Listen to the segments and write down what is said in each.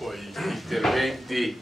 dopo gli interventi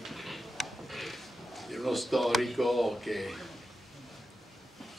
di uno storico che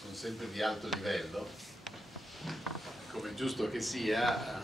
sono sempre di alto livello, come giusto che sia,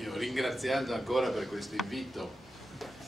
io ringraziando ancora per questo invito,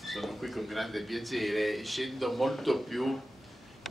sono qui con grande piacere, scendo molto più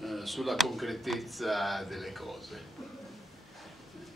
eh, sulla concretezza delle cose.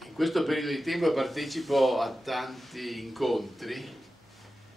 In questo periodo di tempo partecipo a tanti incontri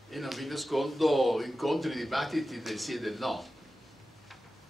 e non vi nascondo incontri, dibattiti del sì e del no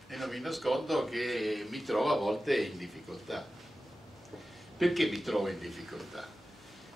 e non vi nascondo che mi trovo a volte in difficoltà. Perché mi trovo in difficoltà?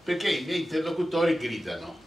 Perché i miei interlocutori gridano,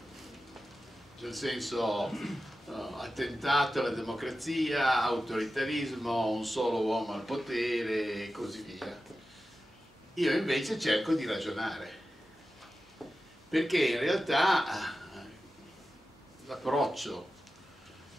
nel senso no, attentato alla democrazia, autoritarismo, un solo uomo al potere e così via. Io invece cerco di ragionare, perché in realtà l'approccio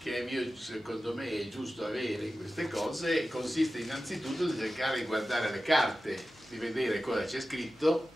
che mio, secondo me è giusto avere in queste cose consiste innanzitutto di cercare di guardare le carte, di vedere cosa c'è scritto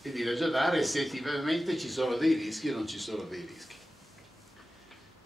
e di ragionare se effettivamente ci sono dei rischi o non ci sono dei rischi.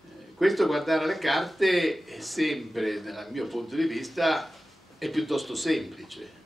Eh, questo guardare le carte è sempre, dal mio punto di vista, è piuttosto semplice.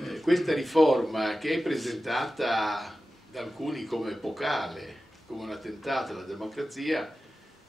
Eh, questa riforma che è presentata da alcuni come epocale, come un attentato alla democrazia,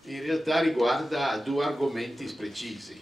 in realtà riguarda due argomenti precisi,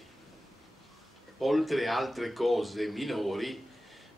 oltre altre cose minori,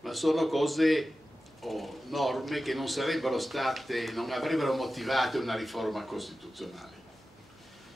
ma sono cose o norme che non sarebbero state, non avrebbero motivato una riforma costituzionale.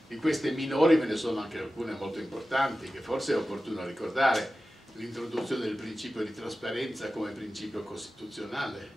Di queste minori ve ne sono anche alcune molto importanti, che forse è opportuno ricordare, l'introduzione del principio di trasparenza come principio costituzionale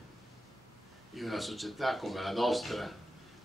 in una società come la nostra,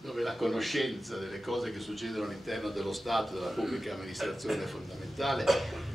dove la conoscenza delle cose che succedono all'interno dello Stato della pubblica amministrazione è fondamentale,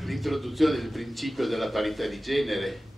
l'introduzione del principio della parità di genere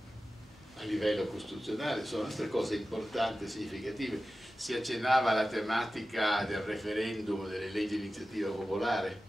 a livello costituzionale sono altre cose importanti e significative. Si accennava alla tematica del referendum, delle leggi di iniziativa popolare,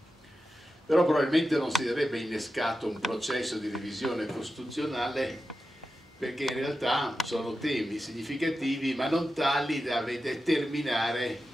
però probabilmente non si sarebbe innescato un processo di revisione costituzionale perché in realtà sono temi significativi ma non tali da determinare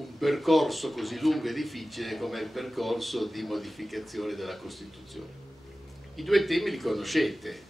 un percorso così lungo e difficile come il percorso di modificazione della Costituzione. I due temi li conoscete,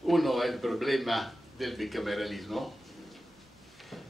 uno è il problema del bicameralismo,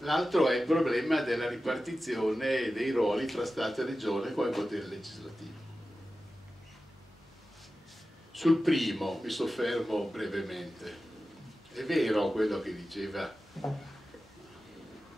l'altro è il problema della ripartizione dei ruoli tra Stato e Regione come potere legislativo. Sul primo mi soffermo brevemente. È vero quello che diceva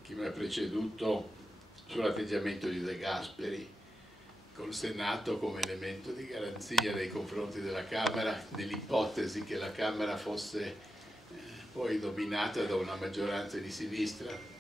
chi mi ha preceduto sull'atteggiamento di De Gasperi col Senato come elemento di garanzia nei confronti della Camera nell'ipotesi che la Camera fosse eh, poi dominata da una maggioranza di sinistra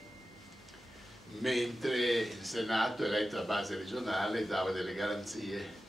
mentre il Senato eletto a base regionale dava delle garanzie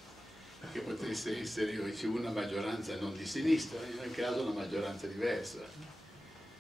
che potesse essere una maggioranza non di sinistra, in quel caso una maggioranza diversa.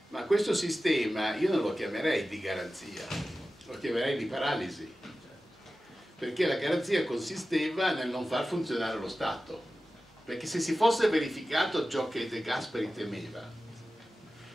Ma questo sistema io non lo chiamerei di garanzia, lo chiamerei di paralisi, perché la garanzia consisteva nel non far funzionare lo Stato, perché se si fosse verificato ciò che De Gasperi temeva,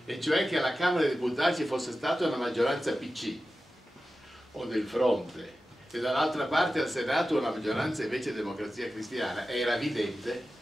e cioè che alla Camera dei Deputati ci fosse stata una maggioranza PC o del fronte, e dall'altra parte al Senato una maggioranza invece democrazia cristiana, era evidente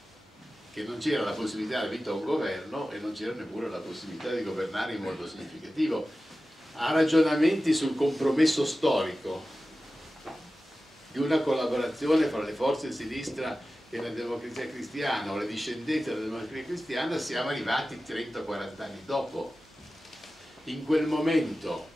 che non c'era la possibilità di vita a un governo e non c'era neppure la possibilità di governare in modo significativo a ragionamenti sul compromesso storico di una collaborazione fra le forze di sinistra e la democrazia cristiana o le discendenti della democrazia cristiana siamo arrivati 30-40 anni dopo. In quel momento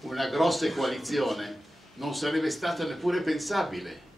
una grossa coalizione non sarebbe stata neppure pensabile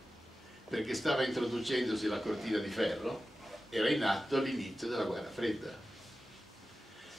perché stava introducendosi la cortina di ferro, era in atto l'inizio della guerra fredda.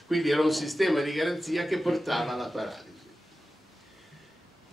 Quindi era un sistema di garanzia che portava alla paralisi.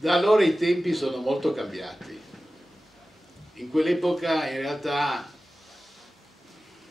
Da allora i tempi sono molto cambiati. In quell'epoca in realtà,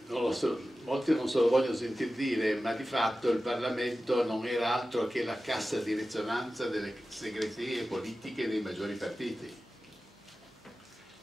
non so, molti non se lo vogliono sentire dire, ma di fatto il Parlamento non era altro che la cassa di risonanza delle segreterie politiche dei maggiori partiti.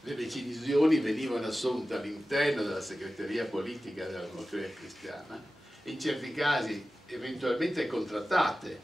Le decisioni venivano assunte all'interno della segreteria politica della democrazia cristiana in certi casi eventualmente contrattate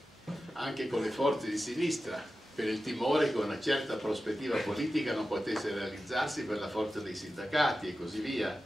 anche con le forze di sinistra per il timore che una certa prospettiva politica non potesse realizzarsi per la forza dei sindacati e così via.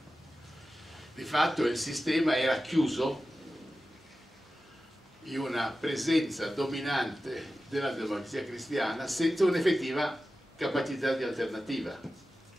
Di fatto il sistema era chiuso in una presenza dominante della democrazia cristiana senza un'effettiva capacità di alternativa.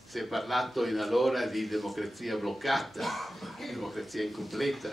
Si è parlato in allora di democrazia bloccata, democrazia incompleta.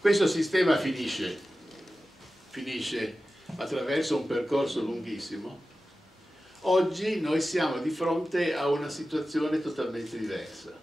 Questo sistema finisce, finisce attraverso un percorso lunghissimo. Oggi noi siamo di fronte a una situazione totalmente diversa.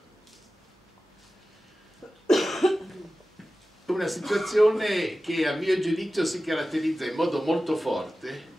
Una situazione che a mio giudizio si caratterizza in modo molto forte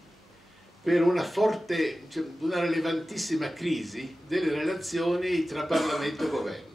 per una forte, cioè una rilevantissima crisi delle relazioni tra Parlamento e Governo.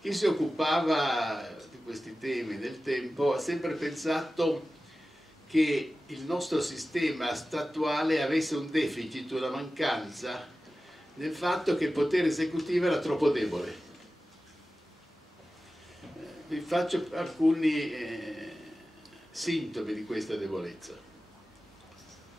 Chi si occupava di questi temi nel tempo ha sempre pensato che il nostro sistema statuale avesse un deficit, una mancanza nel fatto che il potere esecutivo era troppo debole. Vi faccio alcuni eh, sintomi di questa debolezza.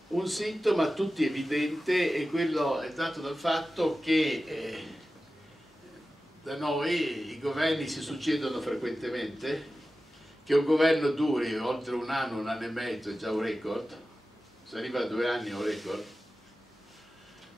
Un sintomo a tutti evidente è quello è dato dal fatto che eh, da noi i governi si succedono frequentemente, che un governo duri oltre un anno, un anno e mezzo è già un record, se arriva a due anni è un record,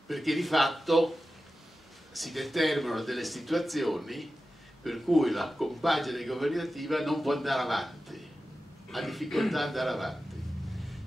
perché di fatto si determinano delle situazioni per cui la compagine governativa non può andare avanti, ha difficoltà ad andare avanti.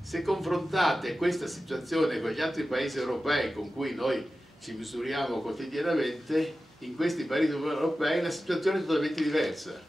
Se confrontate questa situazione con gli altri paesi europei con cui noi ci misuriamo quotidianamente, in questi paesi europei la situazione è totalmente diversa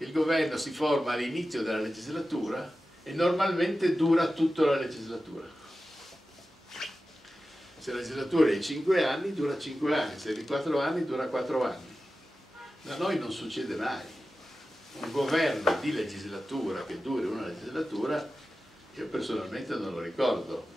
il governo si forma all'inizio della legislatura e normalmente dura tutta la legislatura. Se la legislatura è di 5 anni, dura 5 anni, se è di 4 anni, dura 4 anni. Da noi non succede mai. Un governo di legislatura che duri una legislatura, io personalmente non lo ricordo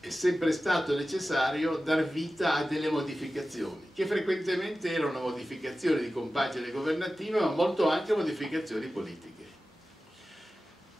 è sempre stato necessario dar vita a delle modificazioni, che frequentemente erano modificazioni di compagine governativa, ma molto anche modificazioni politiche.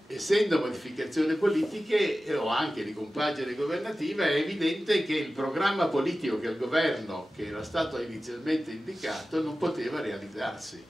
Essendo modificazioni politiche o anche di compagine governativa, è evidente che il programma politico che il governo, che era stato inizialmente indicato, non poteva realizzarsi,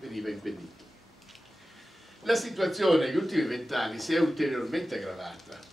veniva impedito. La situazione negli ultimi vent'anni si è ulteriormente aggravata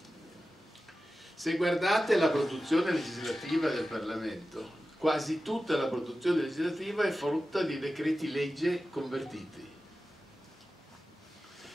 se guardate la produzione legislativa del Parlamento, quasi tutta la produzione legislativa è frutta di decreti legge convertiti.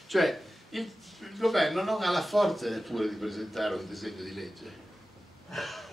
Cioè, il, il governo non ha la forza neppure di presentare un disegno di legge.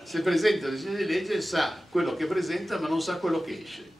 Se presenta un disegno di legge sa quello che presenta ma non sa quello che esce.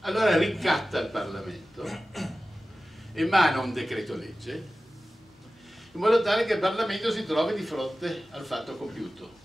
Allora ricatta il Parlamento, emana un decreto legge in modo tale che il Parlamento si trovi di fronte al fatto compiuto.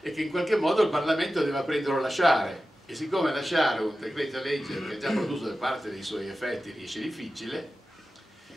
E che in qualche modo il Parlamento deve prendere o lasciare. E siccome lasciare un decreto legge che è già prodotto parte dei suoi effetti riesce difficile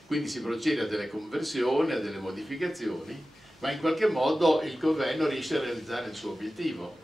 quindi si procede a delle conversioni, a delle modificazioni ma in qualche modo il governo riesce a realizzare il suo obiettivo.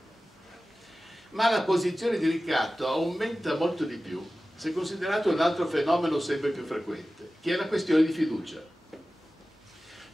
Ma la posizione di ricatto aumenta molto di più se considerato un altro fenomeno sempre più frequente che è la questione di fiducia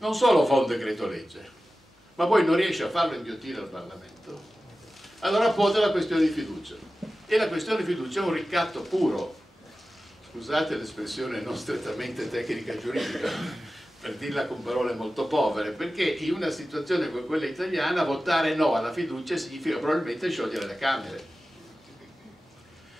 non solo fa un decreto legge, ma poi non riesce a farlo inghiottire al Parlamento, allora pone la questione di fiducia. E la questione di fiducia è un ricatto puro, scusate l'espressione non strettamente tecnica giuridica, per dirla con parole molto povere, perché in una situazione come quella italiana votare no alla fiducia significa probabilmente sciogliere le Camere.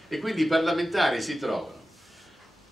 E quindi i parlamentari si trovano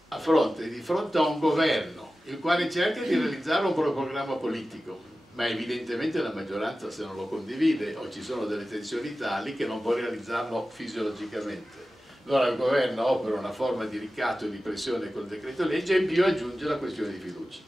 a fronte, di fronte a un governo il quale cerca di realizzare un programma politico, ma evidentemente la maggioranza se non lo condivide o ci sono delle tensioni tali che non può realizzarlo fisiologicamente. Allora il governo opera una forma di ricatto e di pressione col decreto legge e in più aggiunge la questione di fiducia.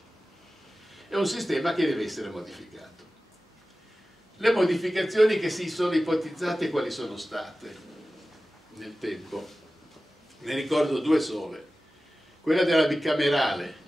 È un sistema che deve essere modificato. Le modificazioni che si sono ipotizzate quali sono state nel tempo? Ne ricordo due sole. Quella della bicamerale,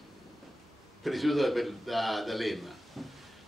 presieduta da, da, Lemma.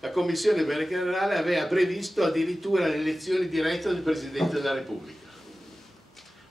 La Commissione bicamerale aveva previsto addirittura l'elezione diretta del Presidente della Repubblica.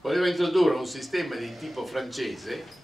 Voleva introdurre un sistema di tipo francese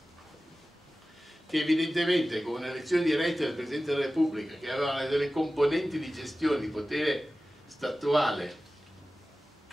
che evidentemente con un'elezione diretta del Presidente della Repubblica che aveva delle componenti di gestione di potere statuale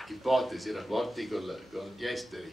ipotesi, rapporti con, con gli esteri,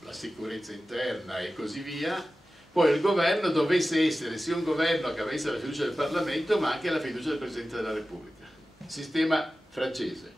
la sicurezza interna e così via, poi il governo dovesse essere sia un governo che avesse la fiducia del Parlamento ma anche la fiducia del Presidente della Repubblica. Sistema francese,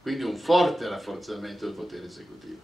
quindi un forte rafforzamento del potere esecutivo.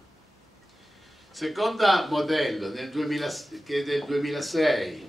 Secondo modello nel 2000, che è del 2006,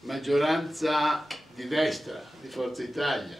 maggioranza di destra, di Forza Italia,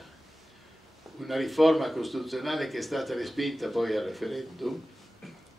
una riforma costituzionale che è stata respinta poi al referendum,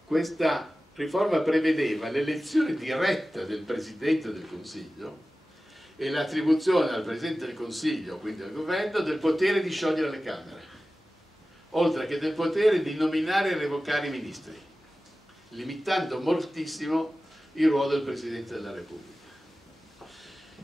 questa riforma prevedeva l'elezione diretta del Presidente del Consiglio e l'attribuzione al Presidente del Consiglio, quindi al Governo, del potere di sciogliere le Camere, oltre che del potere di nominare e revocare i ministri, limitando moltissimo il ruolo del Presidente della Repubblica.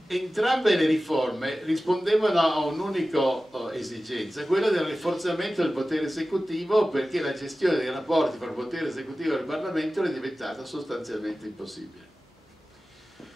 Entrambe le riforme rispondevano a un'unica uh, esigenza, quella del rafforzamento del potere esecutivo perché la gestione dei rapporti tra il potere esecutivo e il Parlamento era diventata sostanzialmente impossibile.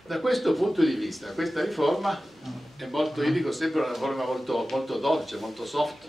Da questo punto di vista questa riforma è molto, io dico sempre una riforma molto, molto dolce, molto soft,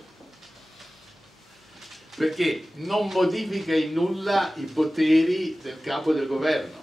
perché non modifica in nulla i poteri del capo del governo.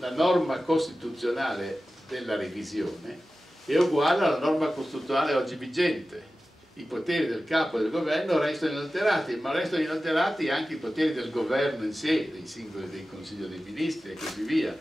La norma costituzionale della revisione è uguale alla norma costituzionale oggi vigente. I poteri del capo del governo restano inalterati, ma restano inalterati anche i poteri del governo in sé, dei singoli del Consiglio dei Ministri e così via.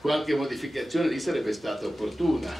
Qualche modificazione lì sarebbe stata opportuna,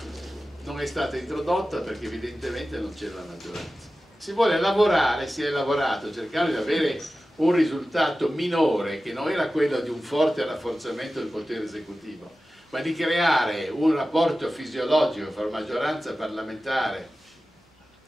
non è stata introdotta perché evidentemente non c'era la maggioranza. Si vuole lavorare, si è lavorato cercando di avere un risultato minore che non era quello di un forte rafforzamento del potere esecutivo, ma di creare un rapporto fisiologico fra maggioranza parlamentare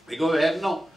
e governo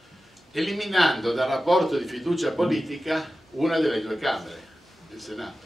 eliminando dal rapporto di fiducia politica una delle due Camere, il Senato.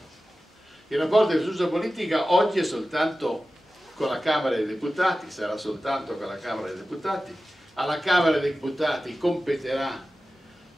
Il rapporto di fiducia politica oggi è soltanto con la Camera dei Deputati, sarà soltanto con la Camera dei Deputati, alla Camera dei Deputati competerà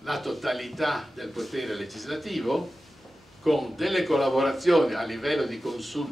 la totalità del potere legislativo con delle collaborazioni a livello di,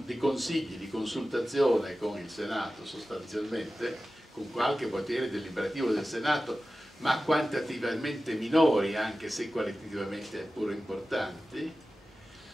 di, consigli, di consultazione con il Senato sostanzialmente, con qualche potere deliberativo del Senato, ma quantitativamente minori anche se qualitativamente pure importanti,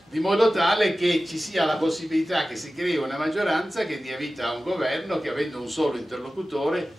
di modo tale che ci sia la possibilità che si crei una maggioranza che dia vita a un governo che avendo un solo interlocutore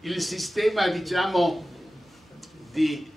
il sistema diciamo di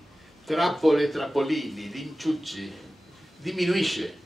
trappole e trappolini, di inciucci diminuisce.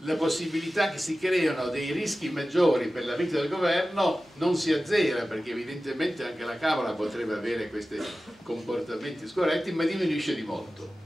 La possibilità che si creino dei rischi maggiori per la vita del governo non si azzera perché evidentemente anche la Camera potrebbe avere questi comportamenti scorretti ma diminuisce di molto.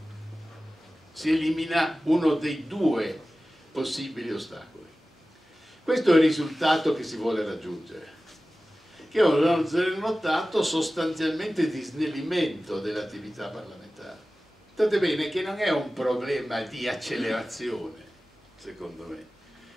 Si elimina uno dei due possibili ostacoli. Questo è il risultato che si vuole raggiungere che è un risultato sostanzialmente di snellimento dell'attività parlamentare State bene che non è un problema di accelerazione, secondo me,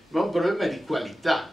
ma un problema di qualità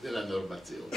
della normazione.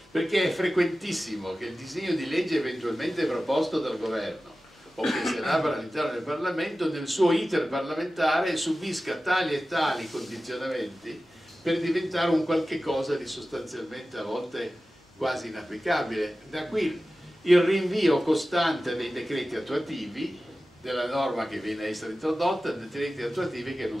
Perché è frequentissimo che il disegno di legge eventualmente proposto dal governo o che si elabora all'interno del Parlamento nel suo iter parlamentare subisca tali e tali condizionamenti per diventare un qualche cosa di sostanzialmente a volte quasi inapplicabile. Da qui il rinvio costante dei decreti attuativi della norma che viene a essere introdotta, decreti attuativi che non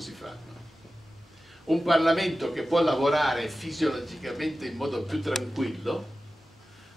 si fanno. Un Parlamento che può lavorare fisiologicamente in modo più tranquillo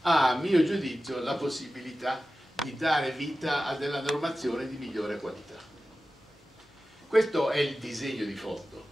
ha, a mio giudizio, la possibilità di dare vita a della normazione di migliore qualità. Questo è il disegno di fondo.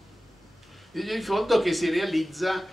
Il disegno di fondo che si realizza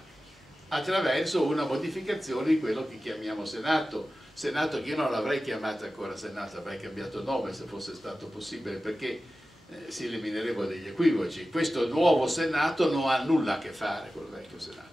attraverso una modificazione di quello che chiamiamo Senato, Senato che io non l'avrei chiamato ancora Senato, avrei cambiato nome se fosse stato possibile perché eh, si eliminerebbero degli equivoci. Questo nuovo Senato non ha nulla a che fare con il vecchio Senato.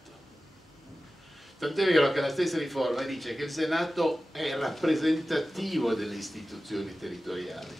Tant'è vero che la stessa riforma dice che il Senato è rappresentativo delle istituzioni territoriali,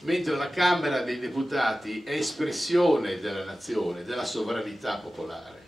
mentre la Camera dei Deputati è espressione della nazione, della sovranità popolare.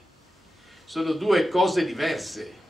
Sono due cose diverse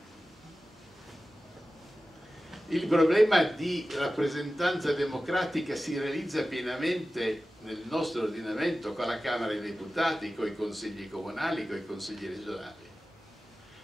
il problema di rappresentanza democratica si realizza pienamente nel nostro ordinamento con la Camera dei Deputati, con i consigli comunali, con i consigli regionali.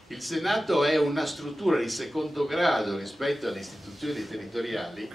Il Senato è una struttura di secondo grado rispetto alle istituzioni territoriali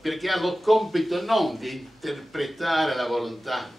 perché ha lo compito non di interpretare la volontà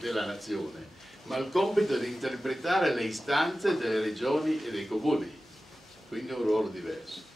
della nazione, ma il compito di interpretare le istanze delle regioni e dei comuni, quindi un ruolo diverso.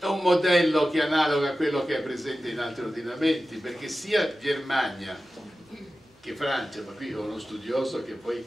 È un modello che analoga a quello che è presente in altri ordinamenti, perché sia Germania che Francia, ma qui ho uno studioso che poi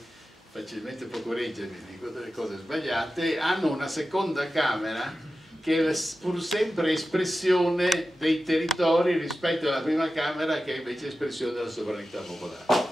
facilmente può correggermi, dico delle cose sbagliate, hanno una seconda Camera che è pur sempre espressione dei territori rispetto alla prima Camera che è invece espressione della sovranità popolare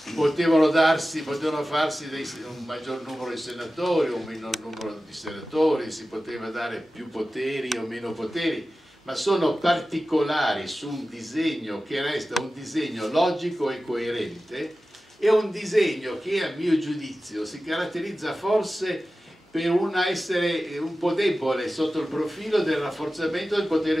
potevano, darsi, potevano farsi dei, un maggior numero di senatori un minor numero di senatori, si poteva dare più poteri o meno poteri, ma sono particolari su un disegno che resta un disegno logico e coerente e un disegno che a mio giudizio si caratterizza forse per una essere un po' debole sotto il profilo del rafforzamento del potere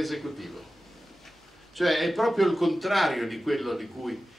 esecutivo. Cioè è proprio il contrario di quello di cui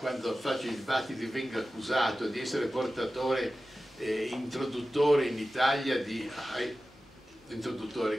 quando faccio i dibattiti vengo accusato di essere portatore, eh, introduttore in Italia di... Eh,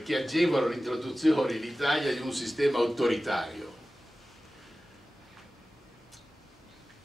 che agevano l'introduzione in Italia di un sistema autoritario.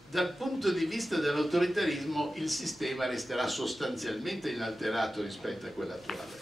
Dal punto di vista dell'autoritarismo il sistema resterà sostanzialmente inalterato rispetto a quello attuale.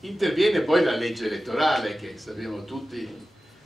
Interviene poi la legge elettorale che sappiamo tutti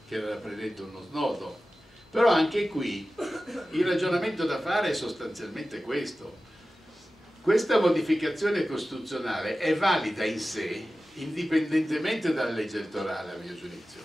che era predetto uno snodo, però anche qui il ragionamento da fare è sostanzialmente questo. Questa modificazione costituzionale è valida in sé, indipendentemente dalla legge elettorale, a mio giudizio.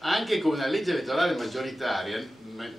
Anche con una legge elettorale maggioritaria,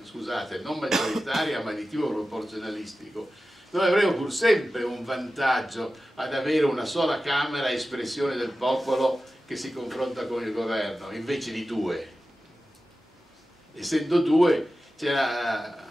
scusate, non maggioritaria ma di tipo proporzionalistico, noi avremo pur sempre un vantaggio ad avere una sola Camera espressione del popolo che si confronta con il governo, invece di due essendo due c'era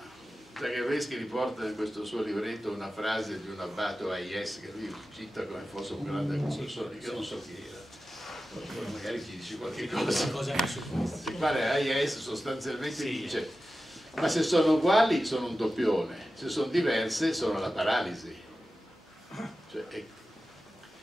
Zagrebeschi riporta in questo suo libretto una frase di un abbato AIS che lui cita come fosse un grande confessore io non so chi era. Magari ci dice qualche cosa. Il quale AIS sostanzialmente dice ma se sono uguali sono un doppione. Se sono diverse sono la paralisi. Cioè, è,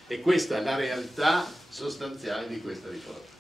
è questa la realtà sostanziale di questa riforma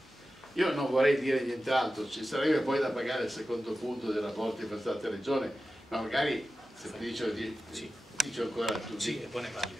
io non vorrei dire nient'altro, ci sarebbe poi da pagare il secondo punto dei rapporti fra Stato e Regione, ma magari se ti dice, di, sì. dice ancora tu. Sì, e poi ne parli.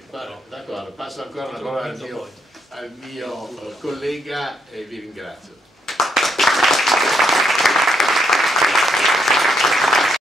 D'accordo, passo ancora la parola al mio, al mio collega e vi ringrazio.